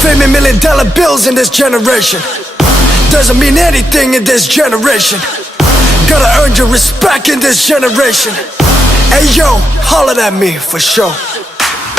Fame and million dollar bills in this generation. Doesn't mean anything in this generation. Gotta earn your respect in this generation. Hey yo, holler at me for sure.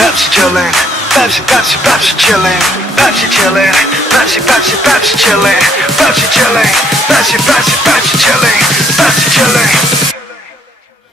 Pepsi chillin', Pepsi, Pepsi, Pepsi chillin', Pepsi chillin', Pepsi, Pepsi, Pepsi chillin', Pepsi chillin', Pepsi, Pepsi, Pepsi chillin', Pepsi chillin'.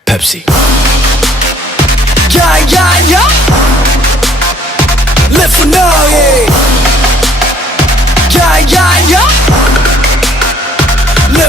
Pepsi. Yeah, yeah, yeah.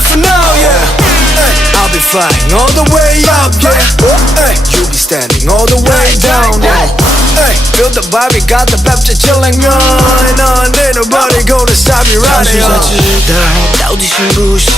for now, yeah. Hey, I'll be flying all the way up, yeah. Hey, you'll be standing all the way down, yeah. Hey, feel the vibe, we got the Pepsi chilling on, on. Ain't nobody gonna stop me 当 right 时才 now. 知道到底行不行，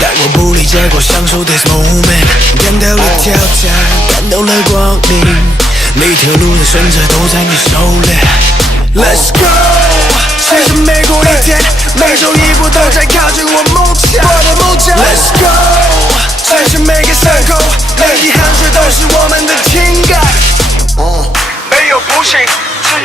但我不理结果，享受 this moment，看到了挑战，看到了光明，每条路的选择都在你手里。 Let's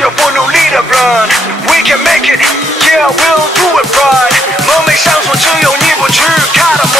只有不努力的人。We can make it, yeah, we'll do it right。梦寐相锁，只有你不去看他们。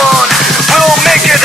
We'll make it。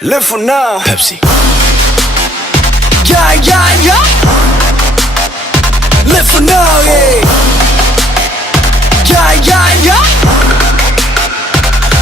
Live for now。 Pepsi。 Yeah, yeah, yeah. Live for now, yeah. Yeah, yeah, yeah.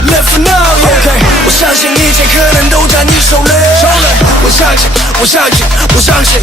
Live for now, yeah. Okay，我相信一切可能都在你手里。手里，我相信，我相信，我相信。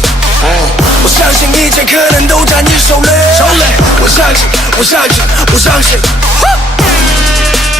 相信，我相信，我相信。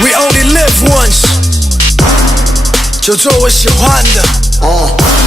We only live once，就做我喜欢的。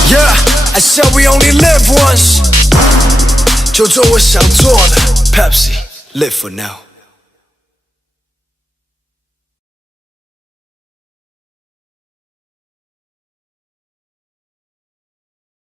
Yeah, I said we only live once. 就做我想做的。Pepsi, live for now.